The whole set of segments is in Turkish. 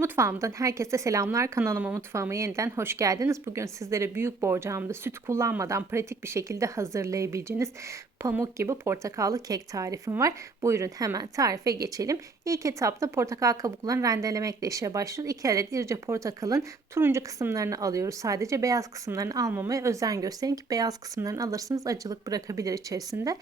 Mutfağımdan herkese selamlar. Kanalıma mutfağıma yeniden hoş geldiniz. Bugün sizlere büyük borcamda süt kullanmadan pratik bir şekilde hazırlayabileceğiniz pamuk gibi portakallı kek tarifim var. Buyurun hemen tarife geçelim. İlk etapta portakal kabuklarını rendelemekle işe başlıyoruz. 2 adet irice portakalın turuncu kısımlarını alıyoruz. Sadece beyaz kısımlarını almamaya özen gösterin ki beyaz kısımlarını alırsınız acılık bırakabilir içerisinde.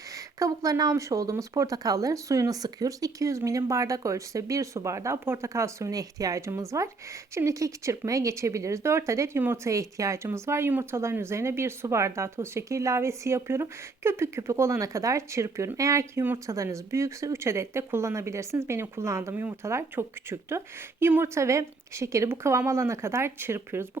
Kabuklarını almış olduğumuz portakalların suyunu sıkıyoruz. 200 milim bardak ölçüsü 1 su bardağı portakal suyuna ihtiyacımız var. Şimdi keki çırpmaya geçebiliriz. 4 adet yumurtaya ihtiyacımız var. Yumurtaların üzerine 1 su bardağı toz şeker ilavesi yapıyorum. Köpük köpük olana kadar çırpıyorum. Eğer ki yumurtalarınız büyükse 3 adet de kullanabilirsiniz. Benim kullandığım yumurtalar çok küçüktü. Yumurta ve şekeri bu kıvam alana kadar çırpıyoruz. Bu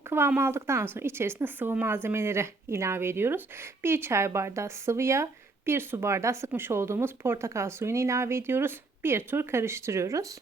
kıvamı aldıktan sonra içerisine sıvı malzemeleri ilave ediyoruz. 1 çay bardağı sıvı yağ, 1 su bardağı sıkmış olduğumuz portakal suyunu ilave ediyoruz. Bir tur karıştırıyoruz.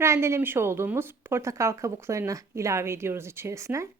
Rendelemiş olduğumuz portakal kabuklarını ilave ediyoruz içerisine.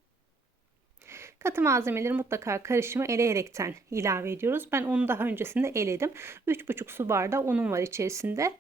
Katı malzemeleri mutlaka karışımı eleyerekten ilave ediyoruz. Ben onu daha öncesinde eledim. 3,5 su bardağı unum var içerisinde.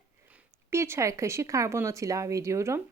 1 çay kaşığı karbonat ilave ediyorum.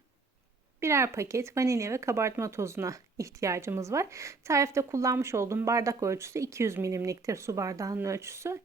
Birer paket vanilya ve kabartma tozuna ihtiyacımız var. Tarifte kullanmış olduğum bardak ölçüsü 200 milimliktir su bardağının ölçüsü.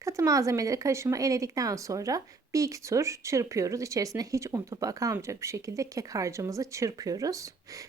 Katı malzemeleri karışıma eledikten sonra bir iki tur çırpıyoruz. İçerisine hiç un topağı kalmayacak bir şekilde kek harcımızı çırpıyoruz.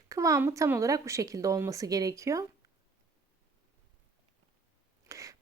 Kıvamı tam olarak bu şekilde olması gerekiyor.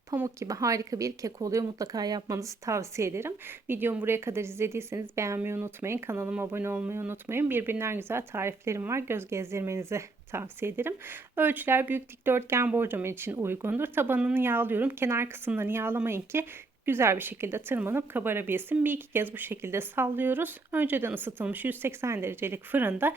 Pamuk gibi harika bir kek oluyor. Mutlaka yapmanızı tavsiye ederim. Videomu buraya kadar izlediyseniz beğenmeyi unutmayın. Kanalıma abone olmayı unutmayın. Birbirinden güzel tariflerim var. Göz gezdirmenizi tavsiye ederim. Ölçüler büyük dikdörtgen borcam için uygundur. Tabanını yağlıyorum. Kenar kısımlarını yağlamayın ki güzel bir şekilde tırmanıp kabarabilsin. Bir iki kez bu şekilde sallıyoruz. Önceden ısıtılmış 180 derecelik fırında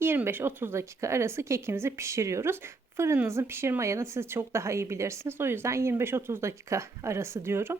25-30 dakika arası kekimizi pişiriyoruz. Fırınınızın pişirme ayarını siz çok daha iyi bilirsiniz. O yüzden 25-30 dakika arası diyorum.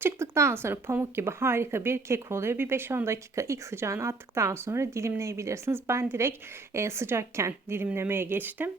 Çıktıktan sonra pamuk gibi harika bir kek oluyor. Bir 5-10 dakika ilk sıcağını attıktan sonra dilimleyebilirsiniz. Ben direkt e, sıcakken dilimlemeye geçtim.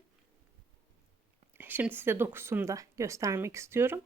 Şimdi size dokusunu da göstermek istiyorum.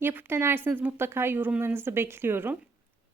Yapıp denerseniz mutlaka yorumlarınızı bekliyorum.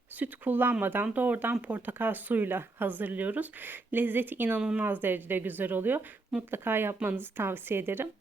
Süt kullanmadan doğrudan portakal suyuyla hazırlıyoruz. Lezzeti inanılmaz derecede güzel oluyor. Mutlaka yapmanızı tavsiye ederim.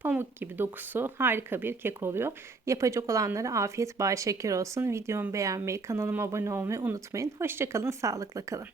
Pamuk gibi dokusu harika bir kek oluyor. Yapacak olanlara afiyet bay şeker olsun. Videomu beğenmeyi, kanalıma abone olmayı unutmayın. Hoşçakalın, sağlıkla kalın.